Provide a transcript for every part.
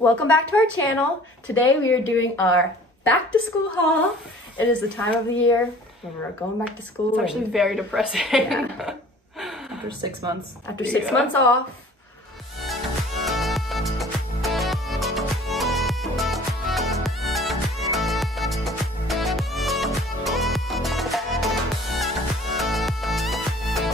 Welcome back to our channel. Today we are doing our back to school haul. It is the time of the year when we're going back to school. It's actually very depressing. Yeah. After six months. after six Yeah. months off.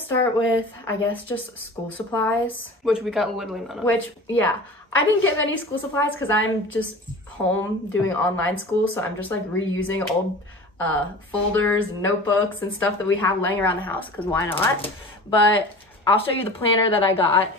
Start with, I guess, just school supplies. Which we got literally none of. Which, yeah, I didn't get many school supplies because I'm just home doing online school, so I'm just like reusing old uh, folders and notebooks and stuff that we have laying around the house because why not? But I'll show you the planner that I got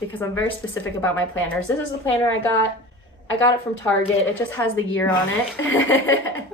because I'm very specific about my planners. This is the planner I got. I got it from Target. It just has the year on it.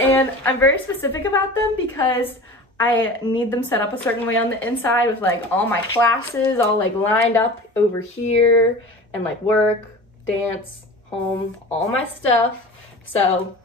and I'm very specific about them because I need them set up a certain way on the inside with like all my classes all like lined up over here and like work, dance, home, all my stuff. So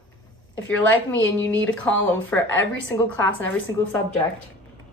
if you're like me and you need a column for every single class and every single subject,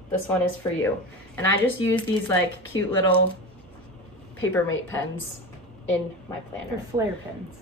this one is for you. And I just use these like cute little Papermate pens in my planner. They're flare pens.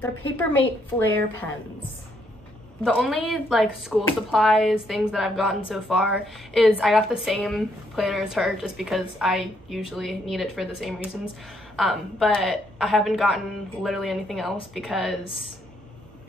They're Papermate Flare pens. The only like school supplies things that I've gotten so far is I got the same planner as her just because I usually need it for the same reasons. Um, but I haven't gotten literally anything else because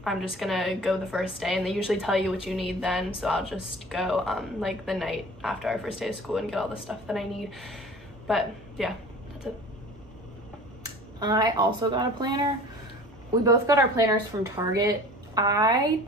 I'm just gonna go the first day and they usually tell you what you need then so I'll just go um, like the night after our first day of school and get all the stuff that I need. But yeah, that's it. I also got a planner. We both got our planners from Target. I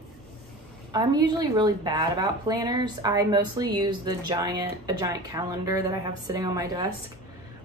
I'm usually really bad about planners. I mostly use the giant a giant calendar that I have sitting on my desk.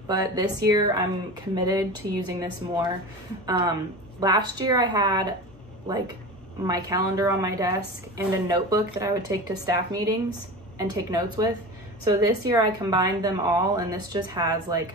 But this year I'm committed to using this more. Um, last year I had like my calendar on my desk and a notebook that I would take to staff meetings and take notes with. So this year I combined them all and this just has like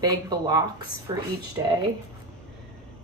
big blocks for each day.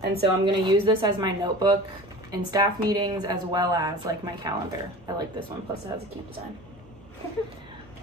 And so I'm gonna use this as my notebook in staff meetings as well as like my calendar. I like this one, plus it has a cute design.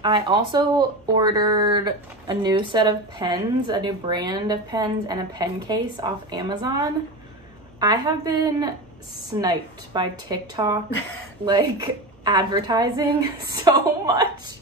I also ordered a new set of pens, a new brand of pens, and a pen case off Amazon. I have been sniped by TikTok, like advertising so much.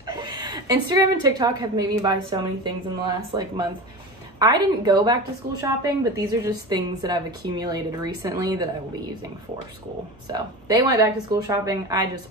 Instagram and TikTok have made me buy so many things in the last like month. I didn't go back to school shopping, but these are just things that I've accumulated recently that I will be using for school. So they went back to school shopping. I just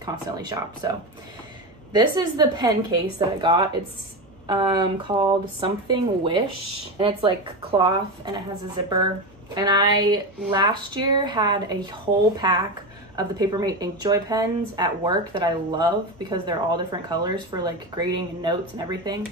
constantly shop. So this is the pen case that I got. It's um, called Something Wish, and it's like cloth and it has a zipper. And I last year had a whole pack of the Papermate Inkjoy pens at work that I love because they're all different colors for like grading and notes and everything.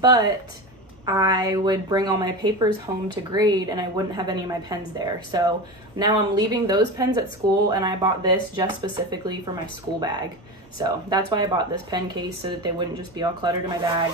But I would bring all my papers home to grade and I wouldn't have any of my pens there. So now I'm leaving those pens at school and I bought this just specifically for my school bag. So that's why I bought this pen case so that they wouldn't just be all cluttered in my bag.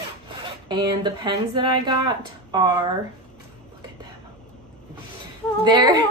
And the pens that I got are, look at them. They're,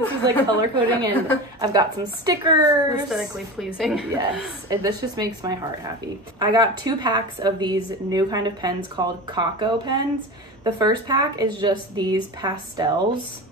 this is like color coding and I've got some stickers. Aesthetically pleasing. Yes, it- this just makes my heart happy. I got two packs of these new kind of pens called Kaco pens. The first pack is just these pastels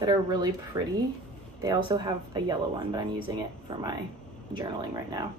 that are really pretty. They also have a yellow one, but I'm using it for my journaling right now.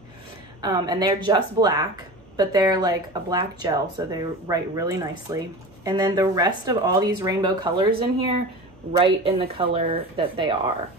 Um, and they're just black, but they're like a black gel, so they write really nicely. And then the rest of all these rainbow colors in here write in the color that they are.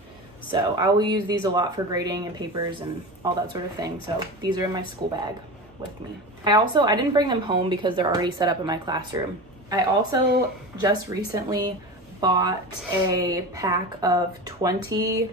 So I will use these a lot for grading and papers and all that sort of thing. So these are in my school bag with me. I also, I didn't bring them home because they're already set up in my classroom. I also just recently bought a pack of 20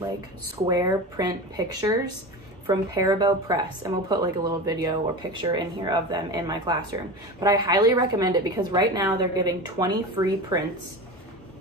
like square print pictures from Parabo Press and we'll put like a little video or picture in here of them in my classroom. But I highly recommend it because right now they're giving 20 free prints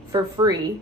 for free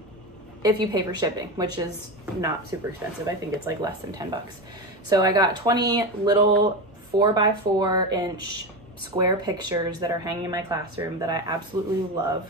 if you pay for shipping, which is not super expensive. I think it's like less than 10 bucks. So I got 20 little four by four inch square pictures that are hanging in my classroom that I absolutely love.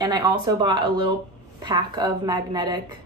And I also bought a little pack of magnetic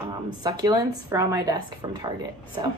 um, succulents for on my desk from Target. So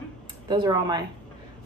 those are all my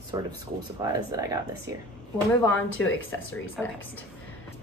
sort of school supplies that I got this year. We'll move on to accessories next.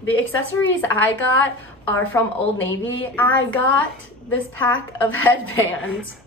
The accessories I got are from Old Navy. I got this pack of headbands.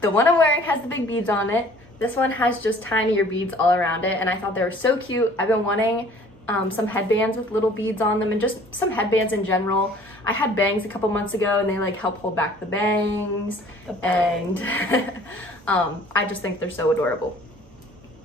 The one I'm wearing has the big beads on it. This one has just tinier beads all around it and I thought they were so cute. I've been wanting um, some headbands with little beads on them and just some headbands in general. I had bangs a couple months ago and they like help hold back the bangs and um, I just think they're so adorable.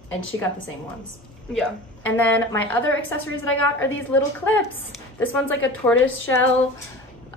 And she got the same ones. Yeah. And then my other accessories that I got are these little clips. This one's like a tortoise shell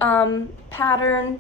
um, pattern.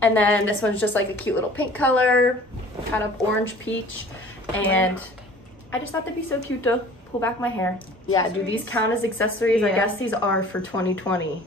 And then this one's just like a cute little pink color, kind of orange peach. And I just thought they'd be so cute to pull back my hair. Yeah, do these count as accessories? I guess these are for 2020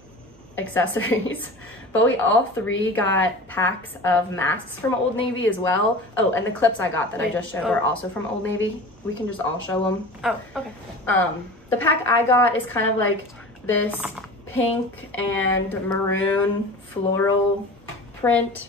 accessories. But we all three got packs of masks from Old Navy as well. Oh, and the clips I got that I just showed oh. are also from Old Navy. We can just all show them. Oh, okay. Um, the pack I got is kind of like this pink and maroon floral print.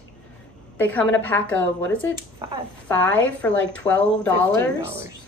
They come in a pack of, what is it? Five. Five for like $12. $15.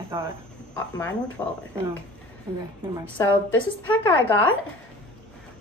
I thought. Uh, mine were 12 I think. Oh, okay, never mind. So this is the pack I got.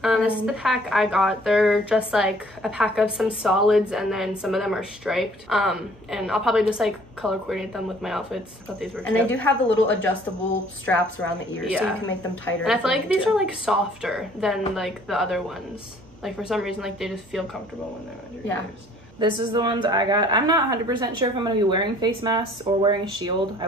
Um, this is the pack I got. They're just like a pack of some solids and then some of them are striped. Um, and I'll probably just like color coordinate them with my outfits. I thought these were And they do have the little adjustable straps around the ears so you can make them tighter. And I feel like these to. are like softer than like the other ones. Like for some reason, like they just feel comfortable when they're under Yeah. your ears. This is the ones I got. I'm not 100% sure if I'm going to be wearing face masks or wearing a shield. I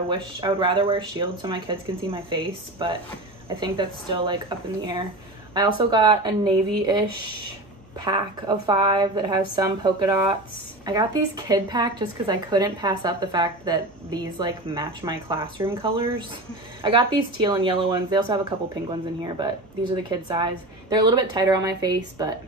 wish I would rather wear a shield so my kids can see my face, but I think that's still like up in the air. I also got a navy-ish pack of five that has some polka dots. I got these kid pack just because I couldn't pass up the fact that these like match my classroom colors. I got these teal and yellow ones. They also have a couple pink ones in here, but these are the kid size. They're a little bit tighter on my face, but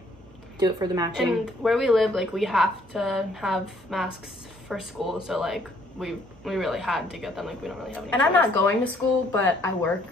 do it for the matching. And where we live, like we have to have masks for school, so like we we really had to get them. Like we don't really have any. And I'm not going to school, but I work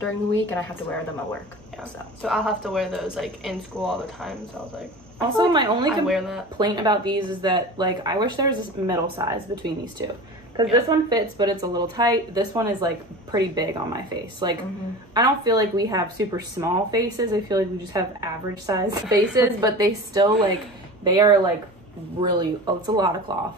during the week and I have to wear them at work. Yeah. So. So I'll have to wear those like in school all the time. So I was like, I Also, like my only I wear that. complaint about these is that like I wish there was this middle size between these two. Because Yeah. this one fits, but it's a little tight. This one is like pretty big on my face. Like, Mm-hmm. I don't feel like we have super small faces. I feel like we just have average sized faces, but they still like, they are like really, oh, it's a lot of cloth.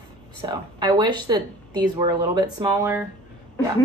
So I wish that these were a little bit smaller. Yeah.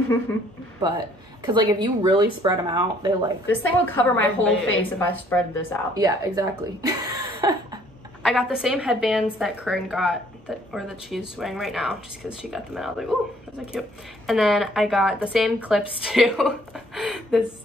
but, because like if you really spread them out, they're like, This thing would cover my whole big. face if I spread this out. yeah, exactly. I got the same headbands that Korynne got, that or that she's wearing right now, just because she got them and I was like, ooh, those are cute. And then I got the same clips too, this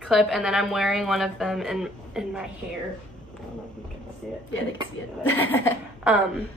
clip, and then I'm wearing one of them in in my hair. I don't know if you can see it. Yeah, they can see it. Um,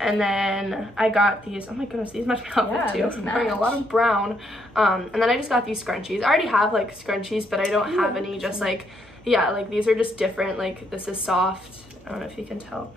and then I got these. Oh my goodness, these match my Yeah, outfit too. those I'm wearing a lot of brown. Um, and then I just got these scrunchies. I already have like scrunchies, but I don't have any. Just like yeah, like these are just different. Like this is soft. I don't know if you can tell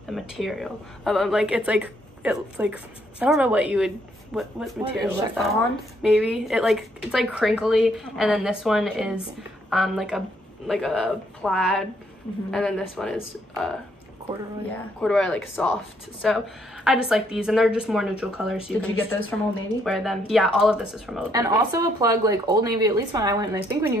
the material. Um, like it's like it's like I don't know what you would what what material is that? on? Maybe it like it's like crinkly, and then this one is um like a like a plaid, and then this one is uh corduroy. Yeah. corduroy like soft. So I just like these, and they're just more neutral colors. So you Did can you get those from Old Navy? Wear them. Yeah, all of this is from Old And Navy. And also a plug, like Old Navy, at least when I went, and I think when you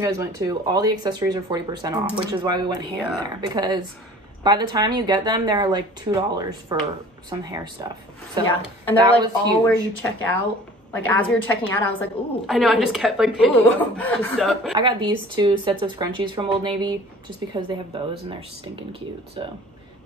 guys went too, all the accessories are 40% off, mm-hmm. which is why we went ham Yeah. there. Because by the time you get them, they're like $2 for some hair stuff. So yeah. And they're like was all huge. where you check out. Like as mm-hmm. we were checking out, I was like, ooh. I know. I just kept like picking Ooh. up stuff. I got these two sets of scrunchies from Old Navy just because they have bows and they're stinking cute. So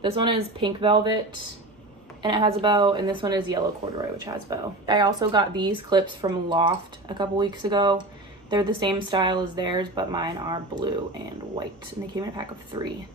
this one is pink velvet and it has a bow, and this one is yellow corduroy, which has bow. I also got these clips from Loft a couple weeks ago. They're the same style as theirs, but mine are blue and white, and they came in a pack of three.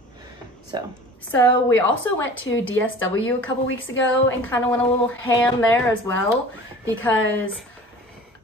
So So we also went to DSW a couple weeks ago and kind of went a little ham there as well because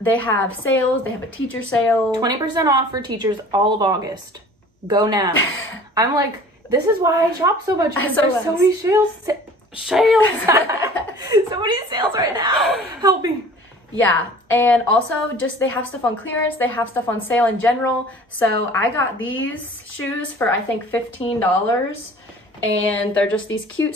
they have sales. They have a teacher sale. 20% off for teachers all of August. Go now. I'm like, this is why I shop so much because there's so SOS. many sales. Sales! so many sales right now. Help me. Yeah, and also just they have stuff on clearance, they have stuff on sale in general. So I got these shoes for I think $15 and they're just these cute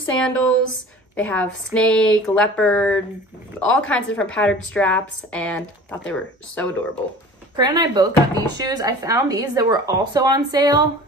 sandals. They have snake, leopard, all kinds of different patterned straps and thought they were so adorable. Korynne and I both got these shoes. I found these that were also on sale.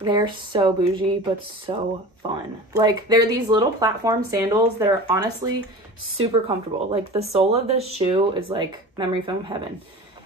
They're so bougie, but so fun. Like, they're these little platform sandals that are honestly super comfortable. Like, the sole of this shoe is like memory foam heaven.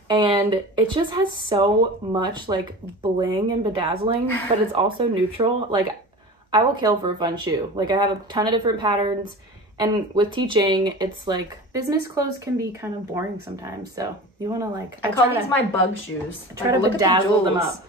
And it just has so much like bling and bedazzling, but it's also neutral. Like, I will kill for a fun shoe. Like, I have a ton of different patterns. And with teaching, it's like business clothes can be kind of boring sometimes. So you want to like I, call these my bug shoes. I try to Like, look at the bedazzle them jewels.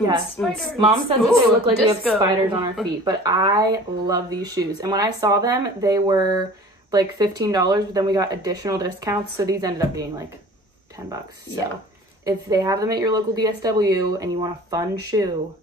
Up. Yeah, mm. mom says that they look like we have spiders on our feet, but I love these shoes. And when I saw them, they were like fifteen dollars, but then we got additional discounts, so these ended up being like ten bucks. So Yeah. if they have them at your local DSW and you want a fun shoe.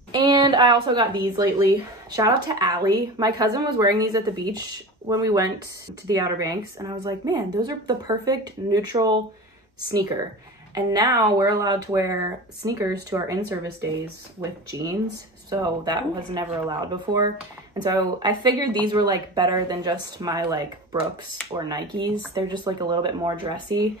And I also got these lately. Shout out to Allie. My cousin was wearing these at the beach when we went to the Outer Banks, and I was like, man, those are the perfect neutral sneaker. And now we're allowed to wear sneakers to our in-service days with jeans. So that was never allowed before. And so I figured these were like better than just my like Brooks or Nikes. They're just like a little bit more dressy.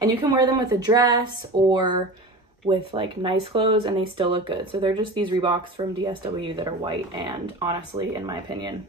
And you can wear them with a dress or with like nice clothes and they still look good. So they're just these Reeboks from DSW that are white and honestly, in my opinion,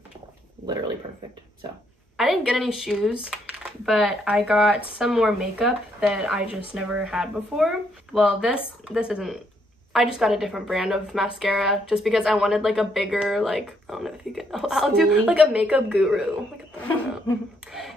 literally perfect. So I didn't get any shoes, but I got some more makeup that I just never had before. Well, this this isn't. I just got a different brand of mascara just because I wanted like a bigger like I don't know if you can. I'll, I'll do like a makeup guru. Look at that.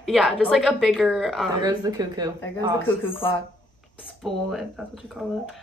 yeah, just like a bigger. Um, there goes the cuckoo. There goes Oh, the cuckoo clock. spool, if that's what you call it.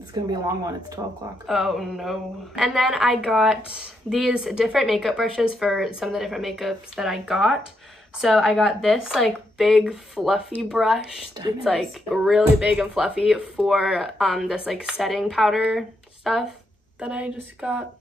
It's gonna be a long one. It's 12 o'clock. Oh no. And then I got these different makeup brushes for some of the different makeups that I got. So I got this like big fluffy brush. It's like really big and fluffy for um this like setting powder stuff that I just got.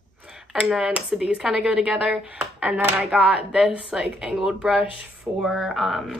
And then so these kind of go together. And then I got this like angled brush for um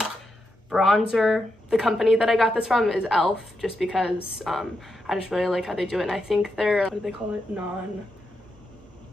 bronzer. The company that I got this from is e.l.f. just because um, I just really like how they do it. And I think they're, what do they call it? Non...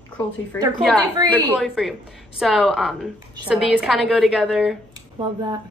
Cruelty free. They're Yeah, Cruelty-free. they're cruelty free. So, um, so these kind of go together. Love that.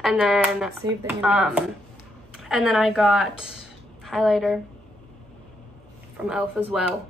And then, Save the um, and then I got highlighter from e.l.f. as well.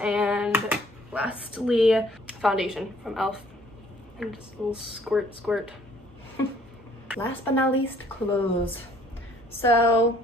And lastly, foundation from e.l.f. And just a little squirt, squirt. Last but not least, clothes. So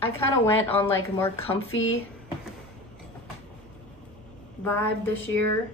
I kind of went on like a more comfy vibe this year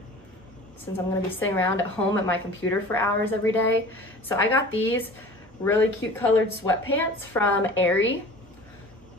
since I'm gonna be sitting around at home at my computer for hours every day. So I got these really cute colored sweatpants from Aerie.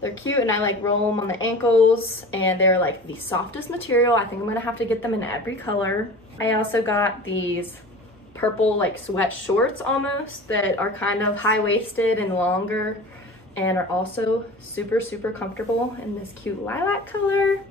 They're cute and I like roll them on the ankles and they're like the softest material. I think I'm gonna have to get them in every color. I also got these purple like sweat shorts almost that are kind of high-waisted and longer and are also super super comfortable in this cute lilac color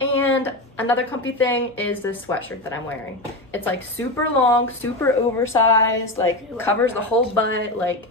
and another comfy thing is this sweatshirt that I'm wearing. It's like super long, super oversized, like like covers the whole butt, like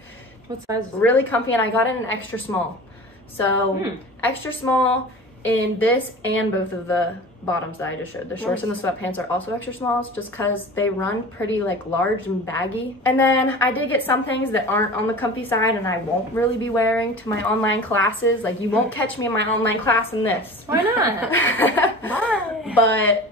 what size really comfy and I got it in extra small. So Hmm. extra small in this and both of the bottoms that I just showed. The shorts and the sweatpants are also extra smalls just because they run pretty like large and baggy. And then I did get some things that aren't on the comfy side and I won't really be wearing to my online classes. Like you won't catch me in my online class in this. Why not? But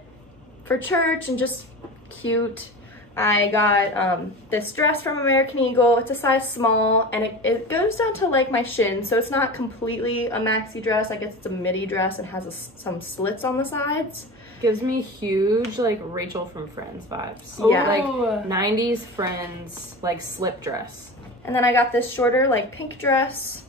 for church and just cute, I got um, this dress from American Eagle. It's a size small and it, it goes down to like my shin. So it's not completely a maxi dress. I guess it's a midi dress and has a s some slits on the sides. Gives me huge like Rachel from Friends vibes. Yeah. Like 90s Friends like slip dress. And then I got this shorter like pink dress,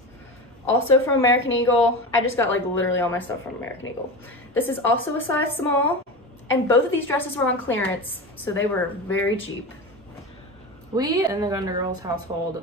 also from American Eagle. I just got like literally all my stuff from American Eagle. This is also a size small. And both of these dresses were on clearance, so they were very cheap. We in the Gunder Girls household,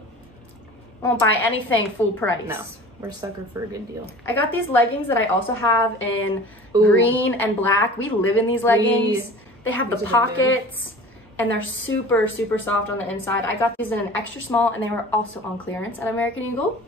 Won't buy anything full price. no, we're sucker for a good deal. I got these leggings that I also have in Ooh. green and black. We live in these leggings. they have the These are the pockets and they're super, super soft on the inside. I got these in an extra small and they were also on clearance at American Eagle.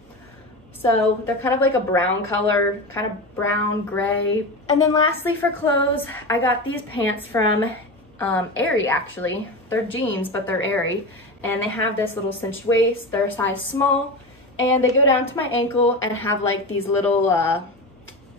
So they're kind of like a brown color, kind of brown, gray. And then lastly for clothes, I got these pants from um, Aerie actually. They're jeans, but they're Aerie. And they have this little cinched waist, they're a size small, and they go down to my ankle and have like these little, uh,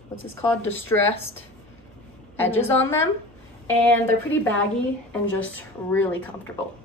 what's this called, distressed edges mm on them. And they're pretty baggy and just really comfortable.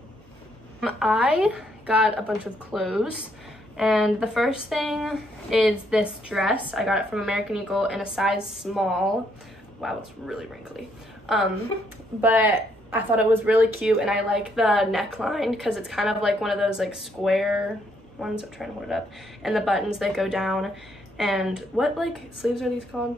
I got a bunch of clothes and the first thing is this dress. I got it from American Eagle in a size small. Wow, it's really wrinkly. Um, but I thought it was really cute and I like the neckline because it's kind of like one of those like square ones. I'm trying to hold it up. And the buttons that go down. And what like sleeves are these called?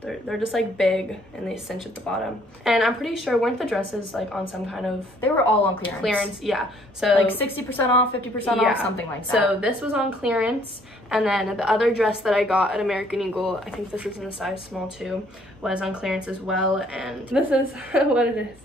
They're, they're just like big and they cinch at the bottom. And I'm pretty sure weren't the dresses like on some kind of they were all on clearance. Clearance, yeah. So like 60% off, 50% yeah. off, something like that. So this was on clearance and then the other dress that I got at American Eagle, I think this is in a size small too, was on clearance as well and this is what it is.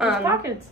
Um, pockets.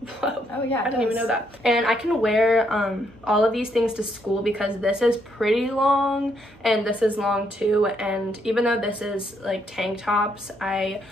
Whoa. Oh yeah, I didn't even know that. And I can wear um, all of these things to school because this is pretty long and this is long too. And even though this is like tank tops, I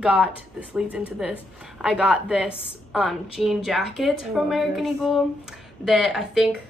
got, this leads into this, I got this um, jean jacket from American this. Eagle that I think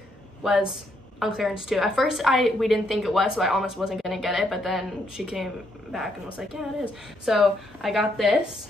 was on clearance too. At first, I we didn't think it was, so I almost wasn't gonna get it. But then she came back and was like, "Yeah, it is." So I got this,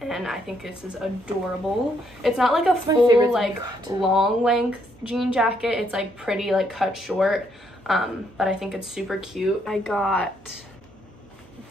and I think this is adorable. It's not like a full like long length jean jacket. It's like pretty like cut short, um, but I think it's super cute. I got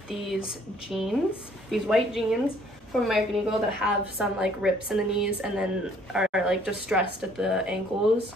these jeans, these white jeans from American Eagle that have some like rips in the knees and then are like distressed at the ankles.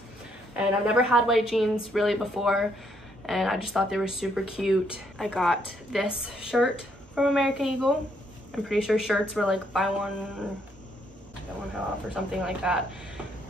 And I've never had white jeans really before and I just thought they were super cute. I got this shirt from American Eagle I'm pretty sure shirts were like buy one, get one half or something like that.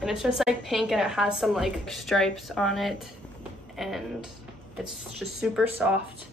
And it's just like pink and it has some like stripes on it and it's just super soft.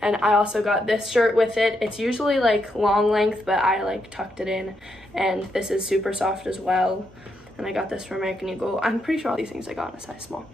And I also got this shirt with it. It's usually like long length, but I like tucked it in. And this is super soft as well. And I got this from American Eagle. I'm pretty sure all these things I got in a size small.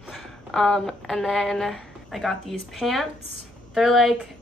Um, and then I got these pants. They're like,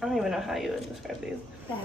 I don't even know how you would describe these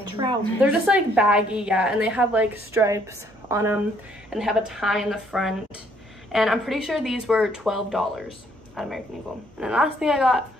trousers. They're just like baggy, yeah, and they have like stripes on them, and they have a tie in the front. And I'm pretty sure these were $12 at American Eagle. And the last thing I got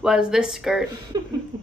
was this skirt.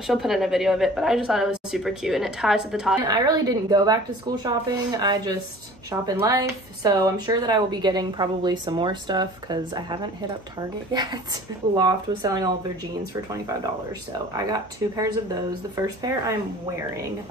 she'll put in a video of it, but I just thought it was super cute and it ties at the top. I really didn't go back to school shopping. I just shop in life. So I'm sure that I will be getting probably some more stuff because I haven't hit up Target yet. Loft was selling all of their jeans for $25. So I got two pairs of those. The first pair I'm wearing.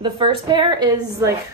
The first pair is like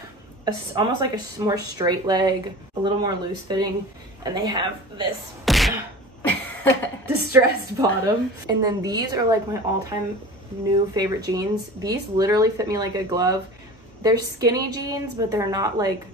a, almost like a more straight leg, a little more loose fitting. And they have this distressed bottom. And then these are like my all-time new favorite jeans. These literally fit me like a glove. They're skinny jeans, but they're not like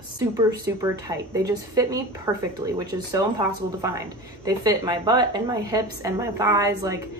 super, super tight. They just fit me perfectly, which is so impossible to find. They fit my butt and my hips and my thighs, like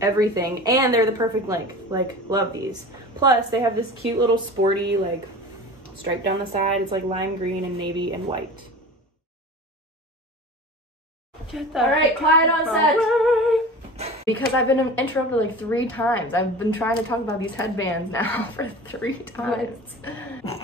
everything. And they're the perfect length. Like, love these. Plus, they have this cute little sporty, like, stripe down the side. It's like lime green and navy and white. All right, quiet on set. Because I've been interrupted like three times. I've been trying to talk about these headbands now for three times.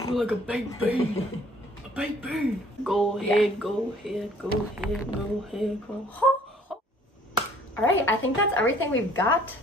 like a big bean. A big bean. Go ahead, yeah. go ahead, go ahead, go ahead, go All right, I think that's everything we've got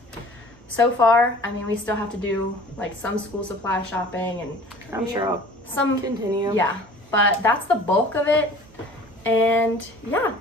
so far. I mean, we still have to do like some school supply shopping and I'm sure I'll some continue. Yeah, but that's the bulk of it. And yeah,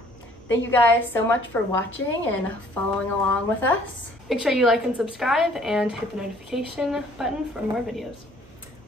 Thank you guys so much for watching and following along with us. Make sure you like and subscribe and hit the notification button for more videos.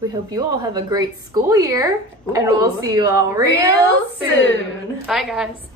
We hope you all have a great school year Ooh. and we'll see you all real soon. Bye guys.